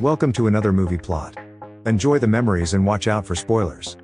Welcome to another movie plot. Enjoy the memories and watch out for spoilers.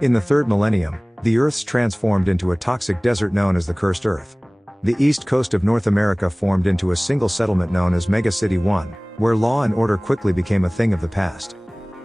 In the third millennium, the Earth's transformed into a toxic desert known as the Cursed Earth. The east coast of North America formed into a single settlement known as Mega City 1, where law and order quickly became a thing of the past.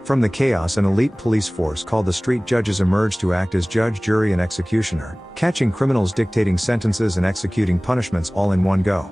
From the chaos, an elite police force called the Street Judges emerged to act as judge, jury, and executioner, catching criminals, dictating sentences, and executing punishments all in one go.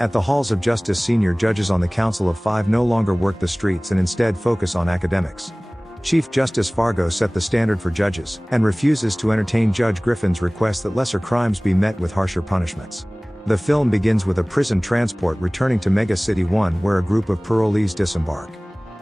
At the halls of justice, senior judges on the Council of Five no longer work the streets and instead focus on academics. Chief Justice Fargo set the standard for judges, and refuses to entertain Judge Griffin's request that lesser crimes be met with harsher punishments. The film begins with a prison transport returning to Mega City 1 where a group of parolees disembark.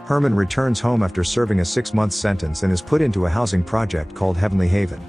Herman returns home after serving a six-month sentence and is put into a housing project called Heavenly Haven.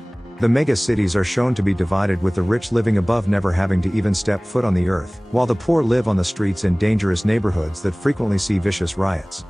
The mega cities are shown to be divided with the rich living above never having to even step foot on the earth, while the poor live on the streets in dangerous neighborhoods that frequently see vicious riots.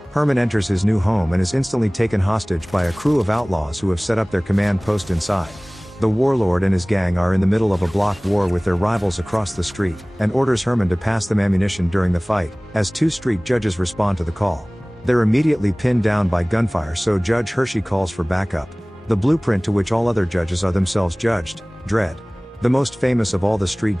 Herman enters his new home and is instantly taken hostage by a crew of outlaws who have set up their command post inside. The warlord and his gang are in the middle of a block war with their rivals across the street, and orders Herman to pass them ammunition during the fight, as two street judges respond to the call. They're immediately pinned down by gunfire so Judge Hershey calls for backup. The blueprint to which all other judges are themselves judged, Dredd. The most famous of all the street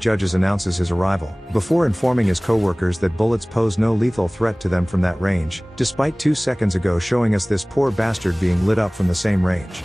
judges announces his arrival, before informing his co-workers that bullets pose no lethal threat to them from that range, despite two seconds ago showing us this poor bastard being lit up from the same range.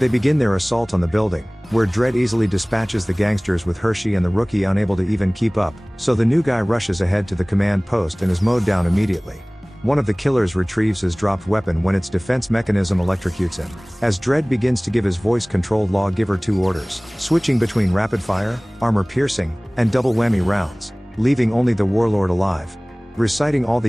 They begin their assault on the building, where Dredd easily dispatches the gangsters with Hershey and the rookie unable to even keep up, so the new guy rushes ahead to the command post and is mowed down immediately. One of the killers retrieves his dropped weapon when its defense mechanism electrocutes him. As Dredd begins to give his voice-controlled lawgiver two orders, switching between rapid fire, armor piercing, and double whammy rounds, leaving only the warlord alive. Reciting all the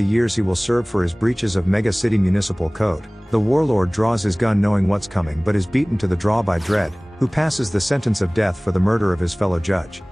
years he will serve for his breaches of Mega City Municipal Code, the warlord draws his gun knowing what's coming but is beaten to the draw by Dredd, who passes the sentence of death for the murder of his fellow judge.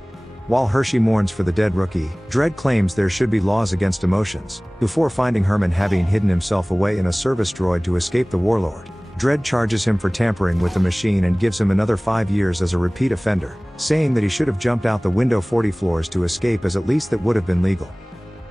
While Hershey mourns for the dead rookie, Dredd claims there should be laws against emotions, before finding Herman having hidden himself away in a service droid to escape the warlord. Dredd charges him for tampering with the machine and gives him another five years as a repeat offender, saying that he should have jumped out the window 40 floors to escape as at least that would have been legal.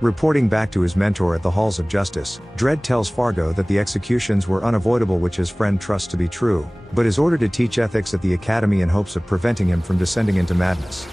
Reporting back to his mentor at the halls of justice, Dredd tells Fargo that the executions were unavoidable which his friend trusts to be true, but is ordered to teach ethics at the academy in hopes of preventing him from descending into madness.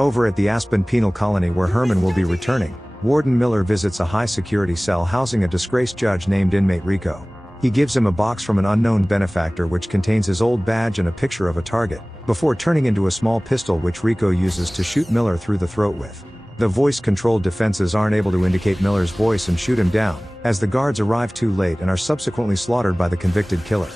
Over at the Aspen Penal Colony where Herman will be returning, Warden Miller visits a high security cell housing a disgraced judge named inmate Rico. He gives him a box from an unknown benefactor which contains his old badge and a picture of a target, before turning into a small pistol which Rico uses to shoot Miller through the throat with. The voice-controlled defenses aren't able to indicate Miller's voice and shoot him down, as the guards arrive too late and are subsequently slaughtered by the convicted killer.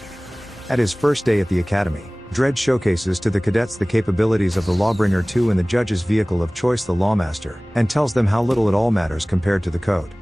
At his first day at the academy, Dredd showcases to the cadets the capabilities of the Lawbringer 2 and the judge's vehicle of choice the Lawmaster, and tells them how little it all matters compared to the code.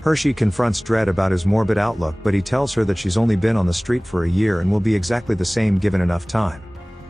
Hershey confronts Dredd about his morbid outlook but he tells her that she's only been on the street for a year and will be exactly the same given enough time.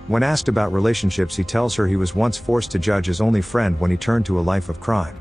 When asked about relationships he tells her he was once forced to judge his only friend when he turned to a life of crime.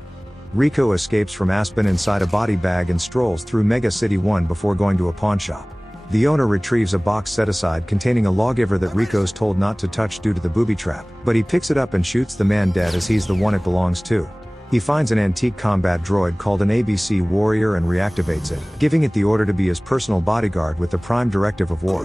Rico escapes from Aspen inside a body bag and strolls through Mega City 1 before going to a pawn shop. The owner retrieves a box set aside containing a lawgiver that Rico's told not to touch due to the booby trap, but he picks it up and shoots the man dead as he's the one it belongs to. He finds an antique combat droid called an ABC Warrior and reactivates it, giving it the order to be his personal bodyguard with the prime directive of war.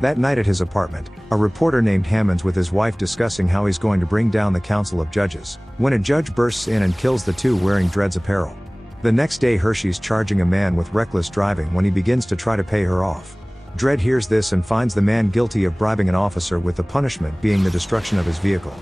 That night at his apartment, a reporter named Hammonds with his wife discussing how he's going to bring down the Council of Judges, when a judge bursts in and kills the two wearing Dredd's apparel. The next day Hershey's charging a man with reckless driving when he begins to try to pay her off. Dredd hears this and finds the man guilty of bribing an officer with the punishment being the destruction of his vehicle.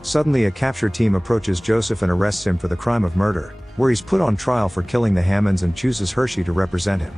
Suddenly a capture team approaches Joseph and arrests him for the crime of murder, where he's put on trial for killing the Hammonds and chooses Hershey to represent him.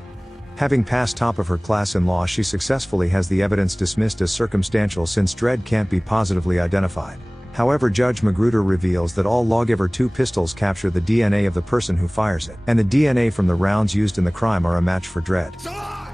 Having passed top of her class in law she successfully has the evidence dismissed as circumstantial since Dredd can't be positively identified. However Judge McGruder reveals that all Lawgiver 2 pistols capture the DNA of the person who fires it, and the DNA from the rounds used in the crime are a match for Dredd.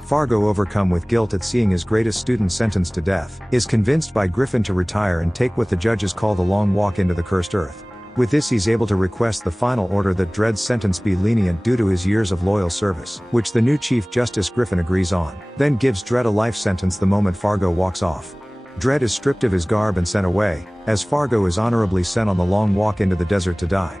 Fargo overcome with guilt at seeing his greatest student sentenced to death, is convinced by Griffin to retire and take what the judges call the long walk into the cursed earth. With this he's able to request the final order that Dredd's sentence be lenient due to his years of loyal service, which the new Chief Justice Griffin agrees on, then gives Dredd a life sentence the moment Fargo walks off. Dredd is stripped of his garb and sent away, as Fargo is honorably sent on the long walk into the desert to die.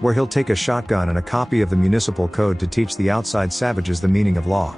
where he'll take a shotgun and a copy of the municipal code to teach the outside savages the meaning of law.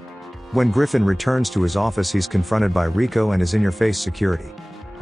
When Griffin returns to his office he's confronted by Rico and his in-your-face security.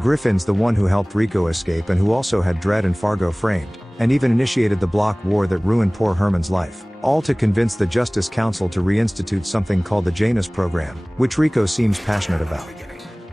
Griffin's the one who helped Rico escape and who also had Dredd and Fargo framed, and even initiated the block war that ruined poor Herman's life, all to convince the Justice Council to reinstitute something called the Janus Program, which Rico seems passionate about.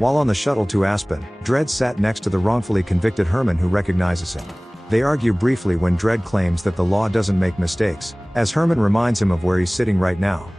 While on the shuttle to Aspen, Dredd sat next to the wrongfully convicted Herman who recognizes him. They argue briefly when Dredd claims that the law doesn't make mistakes, as Herman reminds him of where he's sitting right now.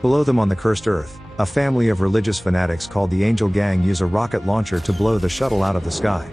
Below them on the cursed earth, a family of religious fanatics called the Angel Gang use a rocket launcher to blow the shuttle out of the sky.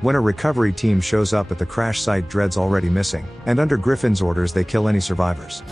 When a recovery team shows up at the crash site Dredd's already missing, and under Griffin's orders they kill any survivors.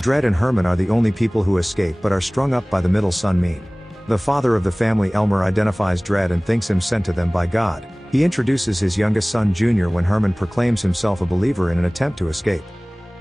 Dredd and Herman are the only people who escape but are strung up by the middle son Mean. The father of the family Elmer identifies Dredd and thinks him sent to them by God. He introduces his youngest son Junior when Herman proclaims himself a believer in an attempt to escape.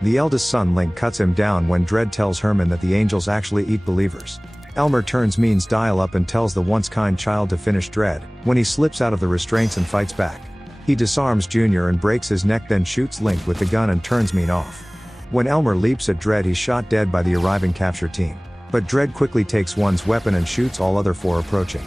The eldest son Link cuts him down when Dredd tells Herman that the angels actually eat believers. Elmer turns Mean's dial up and tells the once kind child to finish Dredd, when he slips out of the restraints and fights back. He disarms Junior and breaks his neck then shoots Link with the gun and turns Mean off. When Elmer leaps at Dredd he's shot dead by the arriving capture team. But Dredd quickly takes one's weapon and shoots all other four approaching.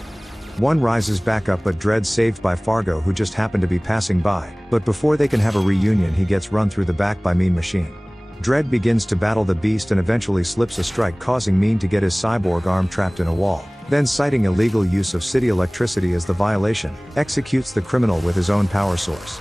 One rises back up but Dredd's saved by Fargo who just happened to be passing by, but before they can have a reunion he gets run through the back by Mean Machine. Dredd begins to battle the beast and eventually slips a strike causing Mean to get his cyborg arm trapped in a wall, then citing illegal use of city electricity as the violation, executes the criminal with his own power source.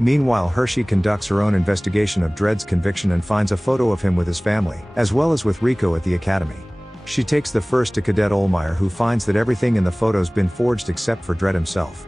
Meanwhile Hershey conducts her own investigation of Dredd's conviction and finds a photo of him with his family, as well as with Rico at the academy. She takes the first to Cadet Olmeyer who finds that everything in the photos been forged except for Dredd himself.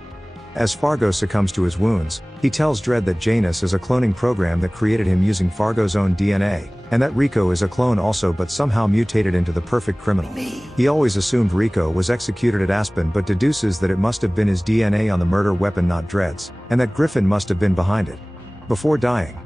As Fargo succumbs to his wounds, he tells Dredd that Janus is a cloning program that created him using Fargo's own DNA, and that Rico is a clone also but somehow mutated into the perfect criminal. He always assumed Rico was executed at Aspen but deduces that it must have been his DNA on the murder weapon not Dredd's, and that Griffin must have been behind it. Before dying.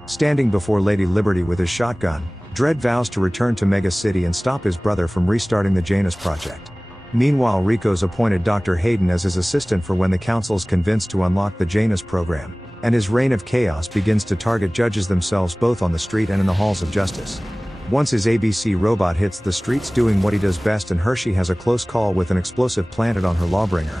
Standing before Lady Liberty with his shotgun, Dredd vows to return to Mega City and stop his brother from restarting the Janus project. Meanwhile Rico's appointed Dr. Hayden as his assistant for when the council's convinced to unlock the Janus program, and his reign of chaos begins to target judges themselves both on the street and in the halls of justice. Once his ABC robot hits the streets doing what he does best and Hershey has a close call with an explosive planted on her lawbringer,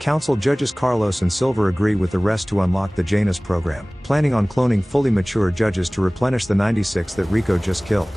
council judges Carlos and Silver agree with the rest to unlock the Janus program, planning on cloning fully mature judges to replenish the 96 that Rico just killed.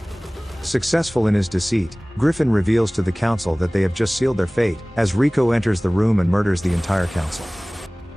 Successful in his deceit, Griffin reveals to the council that they have just sealed their fate, as Rico enters the room and murders the entire council.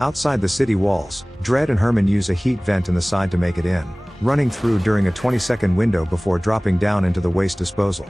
Outside the city walls, Dredd and Herman use a heat vent in the side to make it in, running through during a 20 second window before dropping down into the waste disposal.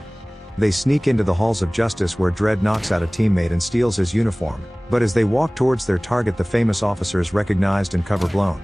They sneak into the halls of justice where Dredd knocks out a teammate and steals his uniform, but as they walk towards their target the famous officer is recognized and cover blown.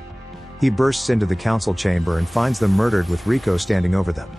He bursts into the council chamber and finds them murdered with Rico standing over them.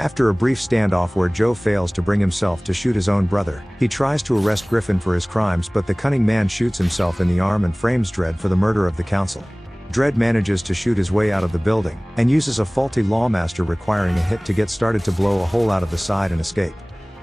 After a brief standoff where Joe fails to bring himself to shoot his own brother, he tries to arrest Griffin for his crimes but the cunning man shoots himself in the arm and frames Dredd for the murder of the council. Dredd manages to shoot his way out of the building, and uses a faulty lawmaster requiring a hit to get started to blow a hole out of the side and escape.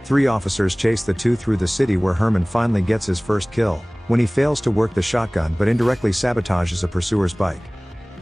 Three officers chase the two through the city where Herman finally gets his first kill, when he fails to work the shotgun but indirectly sabotages a pursuer's bike.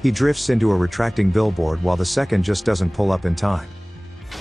He drifts into a retracting billboard while the second just doesn't pull up in time.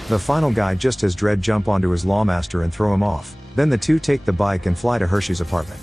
The final guy just has Dredd jump onto his lawmaster and throw him off. Then the two take the bike and fly to Hershey's apartment.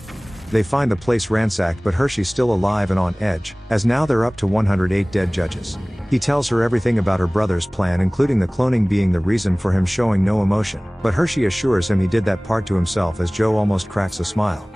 They find the place ransacked but Hershey's still alive and on edge, as now they're up to 108 dead judges. He tells her everything about her brother's plan including the cloning being the reason for him showing no emotion, but Hershey assures him he did that part to himself as Joe almost cracks a smile.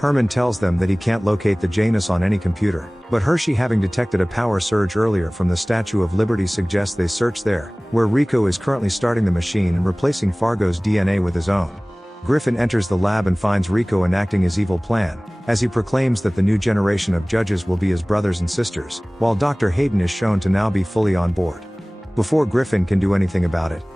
Herman tells them that he can't locate the Janus on any computer, but Hershey having detected a power surge earlier from the Statue of Liberty suggests they search there, where Rico is currently starting the machine and replacing Fargo's DNA with his own. Griffin enters the lab and finds Rico enacting his evil plan, as he proclaims that the new generation of judges will be his brothers and sisters, while Dr. Hayden is shown to now be fully on board. Before Griffin can do anything about it,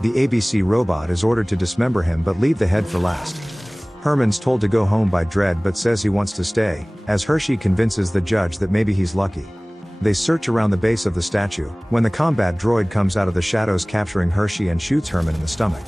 the ABC robot is ordered to dismember him but leave the head for last. Herman's told to go home by Dredd but says he wants to stay, as Hershey convinces the judge that maybe he's lucky. They search around the base of the statue, when the combat droid comes out of the shadows capturing Hershey and shoots Herman in the stomach.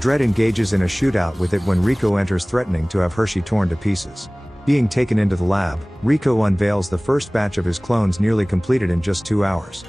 Dredd engages in a shootout with it when Rico enters threatening to have Hershey torn to pieces. Being taken into the lab, Rico unveils the first batch of his clones nearly completed in just two hours.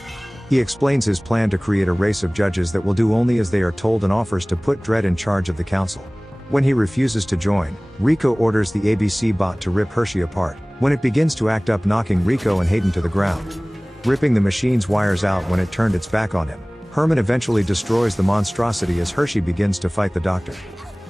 He explains his plan to create a race of judges that will do only as they are told and offers to put Dredd in charge of the council. When he refuses to join, Rico orders the ABC bot to rip Hershey apart, when it begins to act up knocking Rico and Hayden to the ground. Ripping the machine's wires out when it turned its back on him, Herman eventually destroys the monstrosity as Hershey begins to fight the doctor.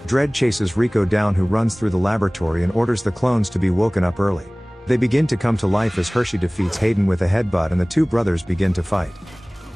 Dredd chases Rico down who runs through the laboratory and orders the clones to be woken up early. They begin to come to life as Hershey defeats Hayden with a headbutt and the two brothers begin to fight.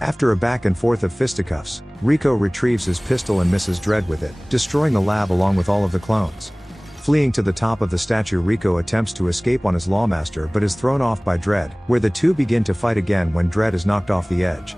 After a back and forth of fisticuffs, Rico retrieves his pistol and misses Dredd with it, destroying the lab along with all of the clones. Fleeing to the top of the statue Rico attempts to escape on his Lawmaster but is thrown off by Dredd, where the two begin to fight again when Dredd is knocked off the edge.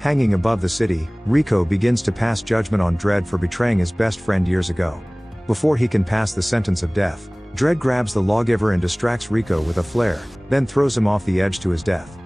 Hanging above the city, Rico begins to pass judgment on Dredd for betraying his best friend years ago. Before he can pass the sentence of death, Dredd grabs the lawgiver and distracts Rico with a flare, then throws him off the edge to his death.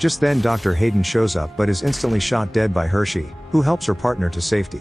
Just then Dr. Hayden shows up but is instantly shot dead by Hershey, who helps her partner to safety.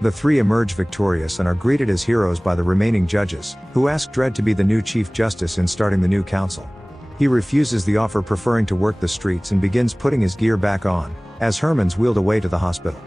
The three emerge victorious and are greeted as heroes by the remaining judges, who ask Dredd to be the new Chief Justice in starting the new council. He refuses the offer preferring to work the streets and begins putting his gear back on, as Herman's wheeled away to the hospital.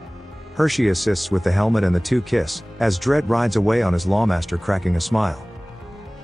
Hershey assists with the helmet and the two kiss, as Dredd rides away on his lawmaster cracking a smile.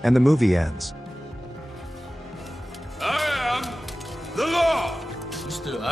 And the movie ends.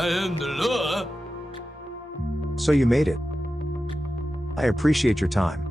I am the. So you made it. I appreciate your time.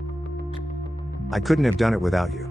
I couldn't have done it without you.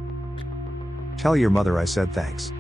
Tell your mother I said thanks.